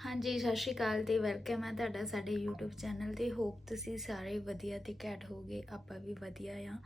ਹਾਂਜੀ, ਸਤਿ ਸ਼੍ਰੀ ਅਕਾਲ ਤੇ ਵੈਲਕਮ ਹੈ ਤੁਹਾਡਾ ਸਾਡੇ YouTube ਚੈਨਲ ਤੇ। ਹੋਪ ਤੁਸੀਂ ਸਾਰੇ ਵਧੀਆ ਤੇ ਘੈਂਟ ਹੋਗੇ ਆਪਾਂ ਵੀ ਵਧੀਆ ਆ।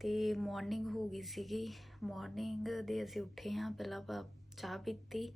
ਤੇ ਮਾਰਨਿੰਗ ਹੋ ਗਈ ਸੀਗੀ। ਮਾਰਨਿੰਗ ਦੇ ਅਸੀਂ ਉੱਠੇ ਹਾਂ ਪਹਿਲਾਂ ਆਪਾਂ ਚਾਹ ਪੀਤੀ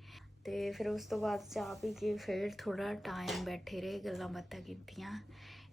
ਤੇ ਫਿਰ ਉਸ ਤੋਂ ਬਾਅਦ ਚਾਹ ਪੀ ਕੇ ਫਿਰ ਥੋੜਾ ਟਾਈਮ ਬੈਠੇ ਰਹੇ, ਗੱਲਾਂ ਬਾਤਾਂ ਕੀਤੀਆਂ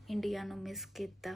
ਇੰਡੀਆ ਨੂੰ ਮਿਸ ਕੀਤਾ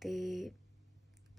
ਤੇ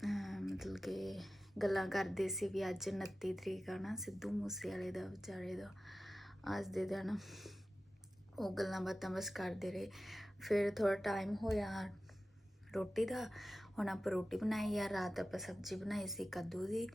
ਮਤਲਬ ਕਿ ਗੱਲਾਂ ਕਰਦੇ ਸੀ ਵੀ ਅੱਜ 29 ਤਰੀਕ ਆ ਨਾ, ਸਿੱਧੂ ਮੂਸੇ ਵਾਲੇ ਦਾ ਵਿਚਾਰੇ ਦਾ। ਅੱਜ ਦੇ ਦਿਨ ਉਹ ਗੱਲਾਂ ਬਾਤਾਂ ਬਸ ਕਰਦੇ ਰਹੇ। ਫਿਰ ਥੋੜਾ ਟਾਈਮ ਹੋਇਆ ਰੋਟੀ ਦਾ। ਹੁਣ ਆਪਾਂ ਰੋਟੀ ਬਣਾਈ ਆ ਰਾਤ ਆਪਾਂ ਸਬਜ਼ੀ ਬਣਾਈ ਸੀ ਕੱਦੂ ਦੀ।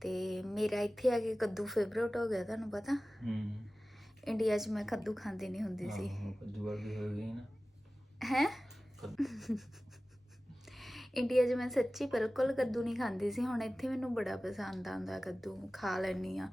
ਤੇ ਮੇਰਾ ਇੱਥੇ ਆ ਕੇ ਕੱਦੂ ਫੇਵਰੇਟ ਹੋ ਗਿਆ ਤੁਹਾਨੂੰ ਪਤਾ? ਹੂੰ। ਇੰਡੀਆ 'ਚ ਮੈਂ ਕੱਦੂ ਖਾਂਦੀ ਨਹੀਂ ਹੁੰਦੀ ਸੀ। ਕੱਦੂ ਵਰਗੀ ਹੋ ਗਈ ਨਾ। ਹੈ? ਇੰਡੀਆ 'ਚ ਮੈਂ ਸੱਚੀ ਬਿਲਕੁਲ ਕੱਦੂ ਨਹੀਂ ਖਾਂਦੀ ਸੀ। ਹੁਣ ਇੱਥੇ ਮੈਨੂੰ ਬੜਾ ਪਸੰਦ ਆਉਂਦਾ ਕੱਦੂ। ਖਾ ਲੈਂਦੀ ਆ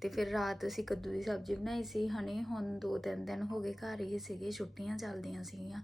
ਤੇ ਫਿਰ ਰਾਤ ਅਸੀਂ ਕੱਦੂ ਦੀ ਸਬਜ਼ੀ ਬਣਾਈ ਸੀ ਹਣੇ ਹੁਣ ਦੋ ਤਿੰਨ ਦਿਨ ਹੋ ਗਏ ਘਰ ਹੀ ਸੀਗੇ ਛੁੱਟੀਆਂ ਚੱਲਦੀਆਂ ਸੀਗੀਆਂ।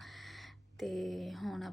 ਤੇ ਹੁਣ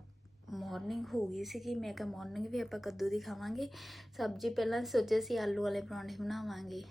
ਮਾਰਨਿੰਗ ਹੋ ਗਈ ਸੀ ਕਿ ਮੈਂ ਕਿਹਾ ਮਾਰਨਿੰਗ ਵੀ ਆਪਾਂ ਕੱਦੂ ਦੀ ਖਾਵਾਂਗੇ। ਸਬਜ਼ੀ ਪਹਿਲਾਂ ਸੋਚਿਆ ਸੀ ਆਲੂ ਵਾਲੇ ਪਰੌਂਠੇ ਬਣਾਵਾਂਗੇ।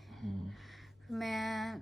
ਮੈਂ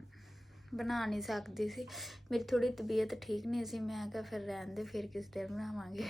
ਬਣਾ ਨਹੀਂ ਸਕਦੀ ਸੀ। ਮੇਰੀ ਥੋੜੀ ਤਬੀਅਤ ਠੀਕ ਨਹੀਂ ਸੀ ਮੈਂ ਕਿਹਾ ਫਿਰ ਰਹਿਣ ਦੇ ਫਿਰ ਕਿਸ ਦਿਨ ਬਣਾਵਾਂਗੇ।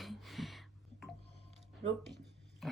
ਰੋਟੀ।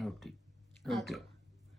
ਰੋਟੀ। ਰੋਟੀ।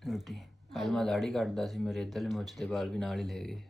ਰੋਟੀ। ਕੱਲ ਮੈਂ ਦਾੜੀ ਕੱਟਦਾ ਸੀ ਮੇਰੇ ਇੱਧਰਲੇ ਮੁੱਛ ਦੇ ਵਾਲ ਵੀ ਨਾਲ ਹੀ ਲੈ ਗਏ।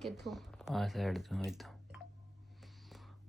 ਕਿੱਥੋਂ? ਆਹ ਸਾਈਡ ਤੋਂ ਇੱਥੋਂ।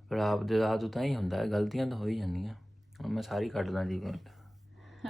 ਪਰ ਆਪ ਦੇ ਆਦੂ ਤਾਂ ਹੀ ਹੁੰਦਾ ਹੈ ਗਲਤੀਆਂ ਤਾਂ ਹੋ ਹੀ ਜਾਂਦੀਆਂ। ਹੁਣ ਮੈਂ ਸਾਰੀ ਕੱਟਦਾ ਜੀ ਕੱਟ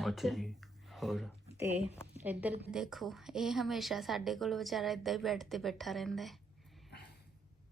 ਮੁੱਛ ਜੀ ਹੋਰ? ਤੇ ਇੱਧਰ ਦੇਖੋ ਇਹ ਹਮੇਸ਼ਾ ਸਾਡੇ ਕੋਲ ਵਿਚਾਰਾ ਇਦਾਂ ਹੀ ਬੈੱਡ ਤੇ ਬੈਠਾ ਰਹਿੰਦਾ ਹੈ।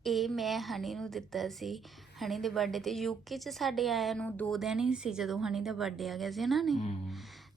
ਇਹ ਮੈਂ ਹਨੀ ਨੂੰ ਦਿੱਤਾ ਸੀ ਹਨੀ ਦੇ ਬਰਥਡੇ ਤੇ ਯੂਕੇ ਚ ਸਾਡੇ ਆਇਆ ਨੂੰ ਦੋ ਦਿਨ ਹੀ ਸੀ ਜਦੋਂ ਹਨੀ ਦਾ ਬਰਥਡੇ ਆ ਗਿਆ ਸੀ ਨਾ ਨੇ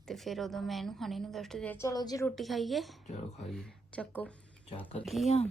ਤੇ ਫਿਰ ਉਦੋਂ ਮੈਂ ਇਹਨੂੰ ਹਨੀ ਨੂੰ ਗਿਫਟ ਦੇ ਚਲੋ ਜੀ ਰੋਟੀ ਖਾਈਏ। ਚਲੋ ਖਾਈਏ। ਚੱਕੋ। ਚਾਕਰ ਕੀ ਆ?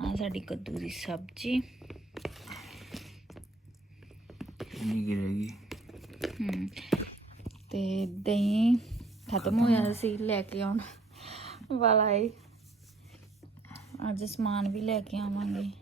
ਆ ਸਾਡੀ ਕੱਦੂ ਦੀ ਸਬਜ਼ੀ। ਨਹੀਂ ਗਿਰੇਗੀ ਹਮ, ਤੇ ਦਹੀਂ ਖਤਮ। ਹੋਇਆ ਸੀ ਲੈ ਕੇ ਆਉਣ ਵਾਲਾ ਏ। ਅੱਜ ਸਮਾਨ ਵੀ ਲੈ ਕੇ ਆਵਾਂਗੇ।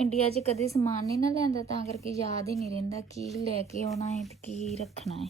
ਇੰਡੀਆ 'ਚ ਕਦੇ ਸਮਾਨ ਨਹੀਂ ਨਾ ਲਿਆਂਦਾ ਤਾਂ ਕਰਕੇ ਯਾਦ ਹੀ ਨਹੀਂ ਰਹਿੰਦਾ ਕੀ ਲੈ ਕੇ ਆਉਣਾ ਹੈ ਤੇ ਕੀ ਰੱਖਣਾ ਹੈ।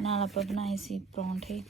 ਨਾਲ ਆਪਾਂ ਬਣਾਏ ਸੀ ਪਰੌਂਠੇ।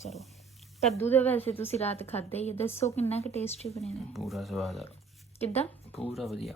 ਚਲੋ। ਕੱਦੂ ਦੇ ਵੈਸੇ ਤੁਸੀਂ ਰਾਤ ਖਾਦੇ ਹੀ ਆ, ਦੱਸੋ ਕਿੰਨਾ ਕੁ ਟੇਸਟੀ ਬਣੇ ਨੇ? ਪੂਰਾ ਸਵਾਦ ਆ। ਕਿੱਦਾਂ? ਪੂਰਾ ਵਧੀਆ।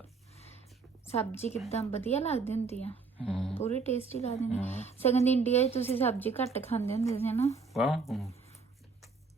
ਸਬਜ਼ੀ ਕਿੱਦਾਂ ਵਧੀਆ ਲੱਗਦੀ ਹੁੰਦੀ ਆ? ਹੂੰ। ਪੂਰੀ ਟੇਸਟੀ ਲੱਗਦੀ ਹੂੰ। ਸਗਨ ਦੀ ਇੰਡੀਆ 'ਚ ਤੁਸੀਂ ਸਬਜ਼ੀ ਘੱਟ ਖਾਂਦੇ ਹੁੰਦੇ ਸੀ ਨਾ। ਵਾਹ ਹੂੰ।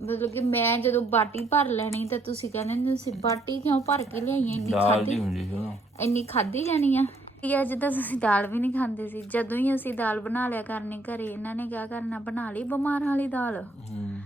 ਮਤਲਬ ਕਿ ਮੈਂ ਜਦੋਂ ਬਾਟੀ ਭਰ ਲੈਣੀ ਤਾਂ ਤੁਸੀਂ ਕਹਿੰਦੇ ਹੁੰਦੇ ਸੀ ਬਾਟੀ ਕਿਉਂ ਭਰ ਕੇ ਲਿਆਈ ਇੰਨੀ ਦਾਲ ਦੀ ਖਾਦੀ ਹੁੰਦੀ ਸੀ ਉਹ ਇੰਨੀ ਖਾਦੀ ਜਾਣੀ ਆ? ਇਹ ਅੱਜ ਤਾਂ ਤੁਸੀਂ ਦਾਲ ਵੀ ਨਹੀਂ ਖਾਂਦੇ ਸੀ ਜਦੋਂ ਹੀ ਅਸੀਂ ਦਾਲ ਬਣਾ ਲਿਆ ਕਰਨੀ ਘਰੇ ਇਹਨਾਂ ਨੇ ਕਿਆ ਕਰਨਾ ਬਣਾ ਲਈ ਬਿਮਾਰਾਂ ਵਾਲੀ ਦਾਲ। ਹੂੰ।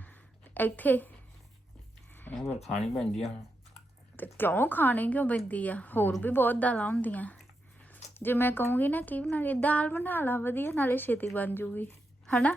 ਇੱਥੇ। ਇਹ ਪਰ ਖਾਣੀ ਪੈਂਦੀ ਆ ਹੁਣ। ਤੇ ਕਿਉਂ ਖਾਣੀ ਕਿਉਂ ਪੈਂਦੀ ਆ? ਹੋਰ ਵੀ ਬਹੁਤ ਦਾਲਾਂ ਹੁੰਦੀਆਂ। ਜੇ ਮੈਂ ਕਹੂੰਗੀ ਨਾ ਕੀ ਬਣਾ ਲਈ? ਦਾਲ ਬਣਾ ਲਾ ਵਧੀਆ ਨਾਲੇ ਛੇਤੀ ਬਣ ਜੂਗੀ। ਹਨਾ?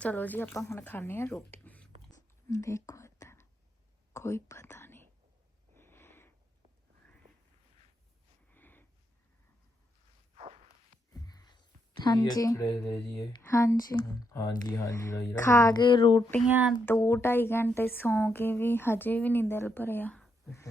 ਚਲੋ ਜੀ ਆਪਾਂ ਹੁਣ ਖਾਣੇ ਆ ਰੋਟੀ ਦੇਖੋ ਇੱਧਰ ਕੋਈ ਪਤਾ ਨਹੀਂ ਹਾਂਜੀ ਇਹ ਦੇ ਜੀ ਇਹ ਹਾਂਜੀ ਹਾਂਜੀ ਹਾਂਜੀ ਦਾ ਜਿਹੜਾ ਖਾ ਕੇ ਰੋਟੀਆਂ 2.5 ਘੰਟੇ ਸੌਂ ਕੇ ਵੀ ਹਜੇ ਵੀ ਨਹੀਂ ਦਿਲ ਭਰਿਆ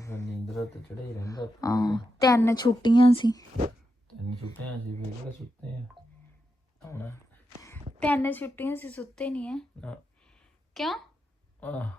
ਨੀਂਦਰ ਤੇ ਚੜੇ ਹੀ ਰਹਿੰਦਾ ਹਾਂ ਤਿੰਨ ਛੁੱਟੀਆਂ ਸੀ ਤਿੰਨ ਛੁੱਟੀਆਂ ਸੀ ਫਿਰ ਕਿਹੜਾ ਸੁੱਤੇ ਆ ਹੁਣ ਤਿੰਨ ਛੁੱਟੀਆਂ ਸੀ ਸੁੱਤੇ ਨਹੀਂ ਐ। ਨਾ ਕਿਉਂ? ਆਹ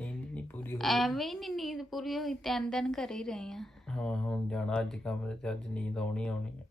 ਨੀਂਦ ਨਹੀਂ ਪੂਰੀ ਹੋਈ। ਐਵੇਂ ਹੀ ਨਹੀਂ ਨੀਂਦ ਪੂਰੀ ਹੋਈ ਤਿੰਨ ਦਿਨ ਘਰੇ ਹੀ ਰਹੇ ਆ। ਹਾਂ ਹੁਣ ਜਾਣਾ ਅੱਜ ਕਮਰੇ ਤੇ ਅੱਜ ਨੀਂਦ ਆਉਣੀ ਆਉਣੀ ਆ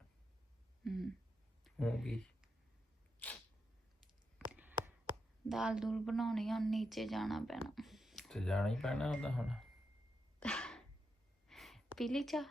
ਦਾਲ ਦੂਲ ਬਣਾਉਣੀ ਆ ਨੀਚੇ ਜਾਣਾ ਪੈਣਾ। ਤੇ ਜਾਣਾ ਹੀ ਪੈਣਾ ਹੁੰਦਾ ਹੁਣ। ਪੀ ਲਈ ਚਾਹ?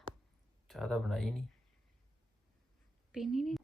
ਚਾਹ ਤਾਂ ਬਣਾਈ ਨਹੀਂ ਪੀਣੀ ਨਹੀਂ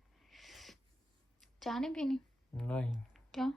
ਚਾਹ ਨਹੀਂ ਪੀਣੀ? ਨਹੀਂ। ਕਿਉਂ?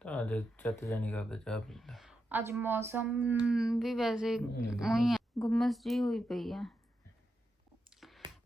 ਤਾਂ ਅੱਜ ਚੱਤ ਜਾਣੀ ਕਰਦਾ ਚਾਹ ਪੀਂਦਾ। ਅੱਜ ਮੌਸਮ ਵੀ ਵੈਸੇ ਉਹੀ ਆ ਗੁੰਮਸ ਜੀ ਹੋਈ ਪਈ ਆ।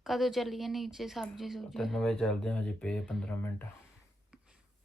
ਕਦੋਂ ਚੱਲੀਏ ਨੀਚੇ ਸਬਜ਼ੀ ਸੁਬਜ਼ੀ ਤਿੰਨ ਵਜੇ ਚੱਲਦੇ ਹਾਂ ਹਜੇ ਪਏ 15 ਮਿੰਟ।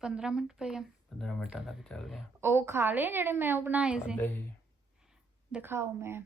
15 ਮਿੰਟ ਪਏ ਆ? 15 ਮਿੰਟਾਂ ਤੱਕ ਚੱਲਦੇ ਹਾਂ। ਉਹ ਖਾ ਲਏ ਜਿਹੜੇ ਮੈਂ ਉਹ ਬਣਾਏ ਸੀ? ਹੀ ਦਿਖਾਓ ਮੈਂ।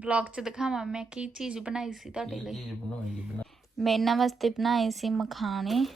ਵਲੌਗ 'ਚ ਦਿਖਾਵਾਂ ਮੈਂ ਕੀ ਚੀਜ਼ ਬਣਾਈ ਸੀ ਤੁਹਾਡੇ ਲਈ? ਚੀਜ਼ ਬਣਾਈ ਬਣਾ ਮੈਂ ਇਹਨਾਂ ਵਾਸਤੇ ਬਣਾਏ ਸੀ ਮਖਾਣੇ।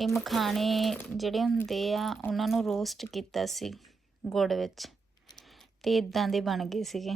ਇਹ ਮਖਾਣੇ ਜਿਹੜੇ ਹੁੰਦੇ ਆ, ਉਹਨਾਂ ਨੂੰ ਰੋਸਟ ਕੀਤਾ ਸੀ ਗੁੜ ਵਿੱਚ ਤੇ ਇਦਾਂ ਦੇ ਬਣ ਗਏ ਸੀਗੇ।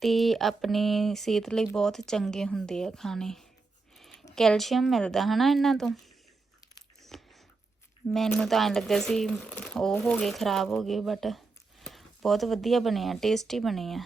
ਤੇ ਆਪਣੀ ਸਿਹਤ ਲਈ ਬਹੁਤ ਚੰਗੇ ਹੁੰਦੇ ਆ ਖਾਣੇ। ਕੈਲਸ਼ੀਅਮ ਮਿਲਦਾ ਹਨਾ ਇਹਨਾਂ ਤੋਂ? ਮੈਨੂੰ ਤਾਂ ਐਂ ਲੱਗਾ ਸੀ ਉਹ ਹੋ ਗਏ, ਖਰਾਬ ਹੋ ਗਏ ਬਟ ਬਹੁਤ ਵਧੀਆ ਬਣੇ ਆ ਟੇਸਟੀ ਬਣੇ ਆ।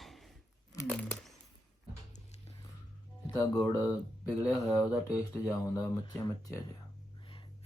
ਤਾਂ ਗੁੜ ਪਿਘਲਿਆ ਹੋਇਆ, ਉਹਦਾ ਟੇਸਟ ਜਾ ਆਉਂਦਾ ਮੱਚਿਆ ਮੱਚਿਆ ਜਿਹਾ।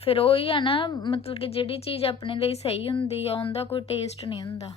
ਫਿਰ ਉਹੀ ਹੀ ਆ ਨਾ, ਮਤਲਬ ਕਿ ਜਿਹੜੀ ਚੀਜ਼ ਆਪਣੇ ਲਈ ਸਹੀ ਹੁੰਦੀ ਆ, ਉਹਦਾ ਕੋਈ ਟੇਸਟ ਨਹੀਂ ਹੁੰਦਾ।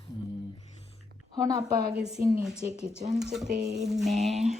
ਹੁਣ ਆਪਾਂ ਆ ਗਏ ਸੀ ਨੀਚੇ ਕਿਚਨ 'ਚ ਤੇ ਮੈਂ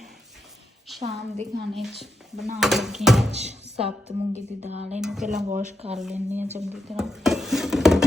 ਸ਼ਾਮ ਦੇ ਖਾਣੇ 'ਚ ਬਣਾਉਣ ਲੱਗੀ ਹਾਂ ਅੱਜ ਸਾਬਤ ਮੂੰਗੀ ਦੀ ਦਾਲ। ਇਹਨੂੰ ਪਹਿਲਾਂ ਵਾਸ਼ ਕਰ ਲੈਂਦੀ ਹਾਂ ਚੰਗੀ ਤਰ੍ਹਾਂ।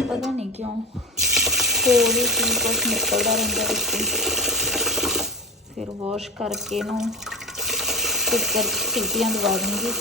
ਪਤਾ ਨਹੀਂ ਕਿਉਂ ਹੋਰ ਹੀ ਕੀ ਕੁਛ ਨਿਕਲਦਾ ਰਹਿੰਦਾ ਵਿੱਚ। ਫਿਰ ਵਾਸ਼ ਕਰਕੇ ਇਹਨੂੰ ਕੁੱਕਰ 'ਚ ਸੀਟੀਆਂ ਦਵਾ ਦੂੰਗੀ।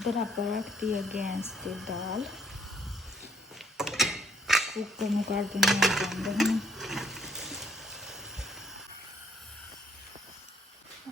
ਇੱਧਰ ਆਪਾਂ ਰੱਖਤੀ ਹੈ ਗੈਸ ਤੇ ਦਾਲ। ਕੁੱਕਰ ਨੂੰ ਕਰ ਦਿੰਦੇ ਹਾਂ ਹੁਣ।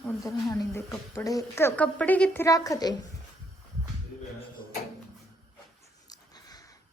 ਉਧਰ ਹਣੀ ਦੇ ਕੱਪੜੇ। ਕੱਪੜੇ ਕਿੱਥੇ ਰੱਖਦੇ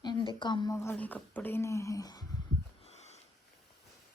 ਇਹਦੇ ਕੰਮ ਵਾਲੇ ਕੱਪੜੇ ਨੇ ਇਹ।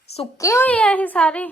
ਸੁੱਕੇ ਹੋਏ ਆ ਇਹ ਸਾਰੇ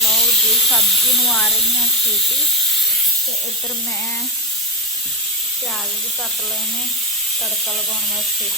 ਲਓ ਜੀ ਸਬਜ਼ੀ ਨੂੰ ਆ ਰਹੀ ਹਾਂ ਛੇਤੀ ਤੇ ਇੱਧਰ ਮੈਂ ਪਿਆਜ਼ ਵੀ ਕੱਟ ਲਏ ਨੇ ਤੜਕਾ ਲਗਾਉਣ ਵਾਸਤੇ।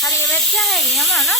ਹਰੀਆਂ ਮਿਰਚਾਂ ਹੈਗੀਆਂ ਵਾ ਨਾ?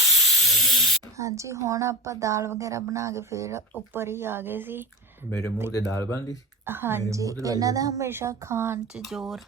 ਹਾਂਜੀ ਹੁਣ ਆਪਾਂ ਦਾਲ ਵਗੈਰਾ ਬਣਾ ਕੇ ਫਿਰ ਉੱਪਰ ਹੀ ਆ ਗਏ ਸੀ। ਮੇਰੇ ਮੂੰਹ ਤੇ ਦਾਲ ਬਣਦੀ ਸੀ? ਹਾਂਜੀ ਇਹਨਾਂ ਦਾ ਹਮੇਸ਼ਾ ਖਾਣ 'ਚ ਜ਼ੋਰ।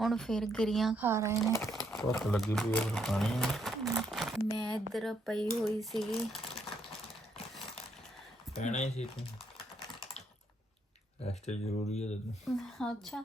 ਹੁਣ ਫਿਰ ਗਿਰੀਆਂ ਖਾ ਰਹੇ ਨੇ। ਭੁੱਖ ਲੱਗੀ ਪਈ ਪਾਣੀ ਆ। ਮੈਂ ਇੱਧਰ ਪਈ ਹੋਈ ਸੀਗੀ। ਕਹਿਣਾ ਹੀ ਸੀ ਤੂੰ ਰੈਸਟ ਜ਼ਰੂਰੀ ਹੈ ਤੈਨੂੰ। ਅੱਛਾ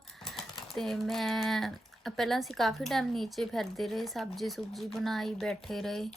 ਤੇ ਮੈਂ ਪਹਿਲਾਂ ਅਸੀਂ ਕਾਫੀ ਟਾਈਮ ਨੀਚੇ ਫਿਰਦੇ ਰਹੇ ਸਬਜ਼ੀ ਸੁਬਜੀ ਬਣਾਈ ਬੈਠੇ ਰਹੇ।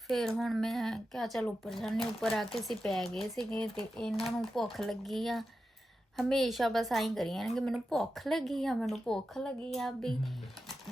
ਫਿਰ ਹੁਣ ਮੈਂ ਕਿਹਾ ਚੱਲ ਉੱਪਰ ਜਾਂਦੇ ਉੱਪਰ ਆ ਕੇ ਅਸੀਂ ਪੈ ਗਏ ਸੀਗੇ ਤੇ ਇਹਨਾਂ ਨੂੰ ਭੁੱਖ ਲੱਗੀ ਆ। ਹਮੇਸ਼ਾ ਬਸ ਆਈ ਕਰੀ ਜਾਣਗੇ ਮੈਨੂੰ ਭੁੱਖ ਲੱਗੀ ਆ ਮੈਨੂੰ ਭੁੱਖ ਲੱਗੀ ਆ ਵੀ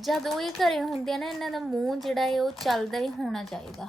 ਜਦੋਂ ਇਹ ਘਰੇ ਹੁੰਦੇ ਆ ਨਾ ਇਹਨਾਂ ਦਾ ਮੂੰਹ ਜਿਹੜਾ ਹੈ ਉਹ ਚੱਲਦਾ ਹੀ ਹੋਣਾ ਚਾਹੀਦਾ।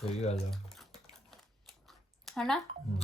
ਸਹੀ ਗੱਲ ਆ। ਹਨਾ? ਹੂੰ।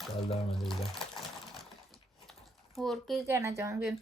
ਚੱਲਦਾ ਹੋਣਾ ਚਾਹੀਦਾ। ਹੋਰ ਕੀ ਕਹਿਣਾ ਚਾਹੋਗੇ?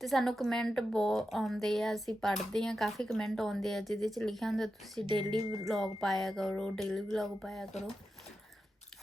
ਤੇ ਸਾਨੂੰ ਕਮੈਂਟ ਬਹੁਤ ਆਉਂਦੇ ਆ ਅਸੀਂ ਪੜ੍ਹਦੇ ਆ ਕਾਫੀ ਕਮੈਂਟ ਆਉਂਦੇ ਆ ਜਿਹਦੇ ਚ ਲਿਖਿਆ ਹੁੰਦਾ ਤੁਸੀਂ ਡੇਲੀ ਵਲੌਗ ਪਾਇਆ ਕਰੋ ਡੇਲੀ ਵਲੌਗ ਪਾਇਆ ਕਰੋ।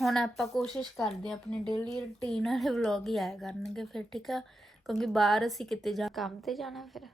ਹੁਣ ਆਪਾਂ ਕੋਸ਼ਿਸ਼ ਕਰਦੇ ਆ ਆਪਣੀ ਡੇਲੀ ਰੁਟੀਨ ਵਾਲੇ ਵਲੌਗ ਹੀ ਆਇਆ ਕਰਨਗੇ ਫਿਰ ਠੀਕ ਆ? ਕਿਉਂਕਿ ਬਾਹਰ ਅਸੀਂ ਕਿਤੇ ਜਾ ਕੰਮ ਤੇ ਜਾਣਾ ਫਿਰ?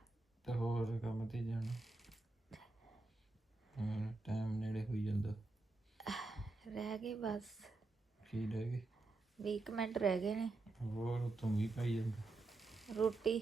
ਤੇ ਹੋਰ ਕੰਮ ਤੇ ਜਾਣਾ। ਟਾਈਮ ਨੇੜੇ ਹੋਈ ਜਾਂਦਾ। ਰਹਿ ਗਏ ਬਸ। ਕੀ ਰਹਿ ਗਏ? 20 ਮਿੰਟ ਰਹਿ ਗਏ ਨੇ। ਹੋਰ ਤੂੰ ਵੀ ਪਾਈ ਜਾਂਦਾ? ਰੋਟੀ।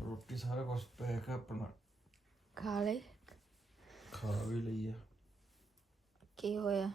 ਰੋਟੀ ਸਾਰਾ ਕੁਝ ਪੈਕ ਆਪਣਾ। ਖਾ ਲਈ ਖਾ ਵੀ ਲਈ ਆ। ਕੀ ਹੋਇਆ?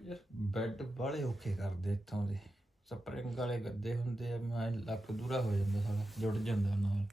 ਯਾਰ ਬੈੱਡ ਬਾਲੇ ਔਖੇ ਕਰਦੇ ਇੱਥੋਂ ਦੇ। ਸਪਰਿੰਗ ਵਾਲੇ ਗੱਦੇ ਹੁੰਦੇ ਆ ਮੈਂ ਲੱਕ ਦੂਰਾ ਹੋ ਜਾਂਦਾ ਸਾਲਾ ਜੁੜ ਜਾਂਦਾ ਨਾਲ।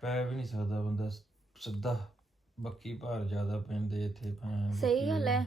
ਪੈ ਵੀ ਨਹੀਂ ਸਕਦਾ ਬੰਦਾ ਸਿੱਧਾ ਬੱਕੀ ਭਾਰ ਜ਼ਿਆਦਾ ਪੈਂਦੇ ਇੱਥੇ ਸਹੀ ਗੱਲ ਹੈ।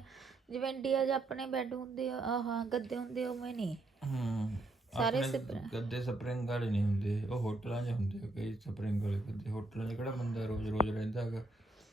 ਜਿਵੇਂ ਇੰਡੀਆ 'ਚ ਆਪਣੇ ਬੈੱਡ ਹੁੰਦੇ ਆ ਆਹਾਂ ਗੱਦੇ ਹੁੰਦੇ ਆ, ਉਵੇਂ ਨਹੀਂ। ਹੂੰ ਸਾਰੇ ਆਪਣੇ ਗੱਦੇ ਸਪਰਿੰਗ ਵਾਲੇ ਨਹੀਂ ਹੁੰਦੇ। ਉਹ ਹੋਟਲਾਂ 'ਚ ਹੁੰਦੇ ਆ ਕਈ ਸਪਰਿੰਗ ਵਾਲੇ ਗੱਦੇ। ਹੋਟਲਾਂ 'ਚ ਕਿਹੜਾ ਬੰਦਾ ਰੋਜ਼ ਰੋਜ਼ ਰਹਿੰਦਾ ਹੈਗਾ?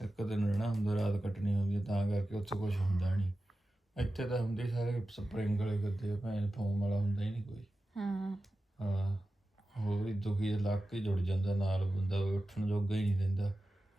ਇੱਕ ਦਿਨ ਰਹਿਣਾ ਹੁੰਦਾ ਰਾਤ ਕੱਟਣੀ ਹੁੰਦੀ ਆ, ਤਾਂ ਕਰਕੇ ਉੱਥੇ ਕੁਝ ਹੁੰਦਾ ਨਹੀਂ। ਇੱਥੇ ਤਾਂ ਹੁੰਦੇ ਹੀ ਸਾਰੇ ਸਪਰਿੰਗ ਵਾਲੇ ਗੱਦੇ ਭੈਣ ਫੋਮ ਵਾਲਾ ਹੁੰਦਾ ਹੀ ਨਹੀਂ ਕੋਈ। ਹਾਂ। ਹਾਂ ਹੋਰ ਹੀ ਦੁਖੀ ਲੱਕ ਹੀ ਜੁੜ ਜਾਂਦਾ ਨਾਲ ਬੰਦਾ ਉੱਠਣ ਜੋਗਾ ਹੀ ਨਹੀਂ ਰਹਿੰਦਾ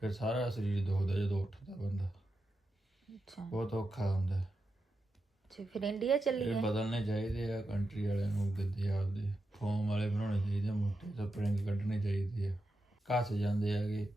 ਫਿਰ ਸਾਰਾ ਸਰੀਰ ਦੁਖਦਾ ਜਦੋਂ ਉੱਠਦਾ ਬੰਦਾ। ਅੱਛਾ। ਬਹੁਤ ਔਖਾ ਹੁੰਦਾ। ਤੇ ਫਿਰ ਇੰਡੀਆ ਚੱਲੀਏ ਇਹ ਬਦਲਣੇ ਚਾਹੀਦੇ ਆ ਕੰਟਰੀ ਵਾਲਿਆਂ ਨੂੰ ਗੱਦੇ ਆਪਦੇ ਫੋਮ ਵਾਲੇ ਬਣਾਉਣੇ ਚਾਹੀਦੇ ਆ ਮੋਟੇ ਸਪਰਿੰਗ ਕੱਢਣੇ ਚਾਹੀਦੇ ਆ। ਘਸ ਜਾਂਦੇ ਆਗੇ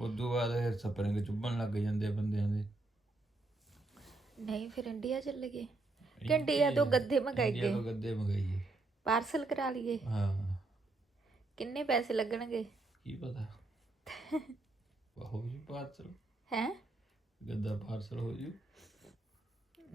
ਉਦੋਂ ਬਾਅਦ ਫਿਰ ਸਪਰਿੰਗ ਚੁੱਭਣ ਲੱਗ ਜਾਂਦੇ ਆ ਬੰਦਿਆਂ ਦੇ। ਨਹੀਂ ਫਿਰ ਇੰਡੀਆ ਚੱਲੀਏ ਕਿ ਇੰਡੀਆ ਤੋਂ ਗੱਦੇ ਮੰਗਾਈਏ ਤੋਂ ਗੱਦੇ ਮੰਗਾਈਏ। ਪਾਰਸਲ ਕਰਾ ਲਈਏ? ਹਾਂ। ਕਿੰਨੇ ਪੈਸੇ ਲੱਗਣਗੇ? ਕੀ ਪਤਾ। ਹੋ ਜੂ ਪਾਰਸਲ? ਹੈ? ਗੱਦਾ ਪਾਰਸਲ ਹੋ ਜੂ?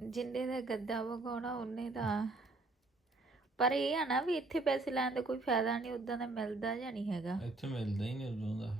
ਜਿੰਨੇ ਦਾ ਗੱਦਾ ਵਗਾਉਣਾ ਉਹਨੇ ਦਾ। ਪਰ ਇਹ ਆ ਨਾ ਵੀ ਇੱਥੇ ਪੈਸੇ ਲੈਣ ਦਾ ਕੋਈ ਫਾਇਦਾ ਨਹੀਂ ਉਦਾਂ ਦਾ ਮਿਲਦਾ ਜਾਂ ਨਹੀਂ ਹੈਗਾ। ਇੱਥੇ ਮਿਲਦਾ ਹੀ ਨਹੀਂ ਉਦੋਂ ਦਾ।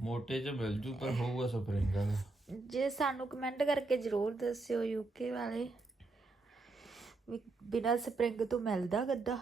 ਮੋਟੇ ਚ ਮਿਲ ਜੂ ਪਰ ਹੋਊਗਾ ਸਪਰਿੰਗ ਵਾਲਾ। ਜੇ ਸਾਨੂੰ ਕਮੈਂਟ ਕਰਕੇ ਜ਼ਰੂਰ ਦੱਸਿਓ ਯੂਕੇ ਵਾਲੇ ਵੀ ਬਿਨਾਂ ਸਪਰਿੰਗ ਤੋਂ ਮਿਲਦਾ ਗੱਦਾ।